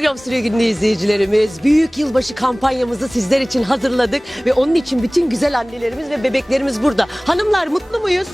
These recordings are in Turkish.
Instagram sürgünlü izleyicilerimiz büyük yılbaşı kampanyamızı sizler için hazırladık ve onun için bütün güzel annelerimiz ve bebeklerimiz burada. Hanımlar mutlu muyuz?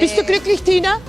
Bist du glücklich Tina?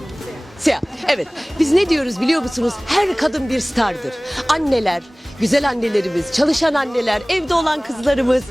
Sehr. Evet. Biz ne diyoruz biliyor musunuz? Her kadın bir stardır. Anneler, güzel annelerimiz, çalışan anneler, evde olan kızlarımız,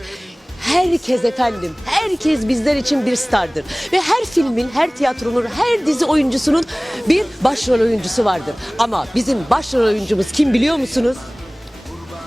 Herkes efendim, herkes bizler için bir stardır. Ve her filmin, her tiyatronun, her dizi oyuncusunun bir başrol oyuncusu vardır. Ama bizim başrol oyuncumuz kim biliyor musunuz?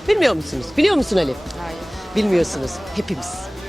Bilmiyor musunuz? Biliyor musun Ali? Hayır. Bilmiyorsunuz. Hepimiz.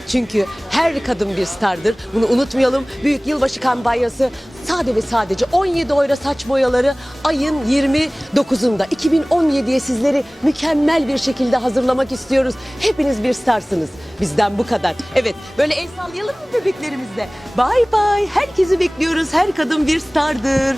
Çünkü her kadın bir stardır. Bunu unutmayalım. Büyük yılbaşı kampanyası sade ve sadece 17 oyra saç boyaları ayın 29'unda 2017'ye sizleri mükemmel bir şekilde hazırlamak istiyoruz. Hepiniz bir starsınız. Bizden bu kadar. Evet böyle el sallayalım mı bebeklerimizle? Bay bay. Herkesi bekliyoruz. Her kadın bir stardır.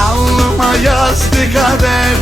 Alnıma yazdı kader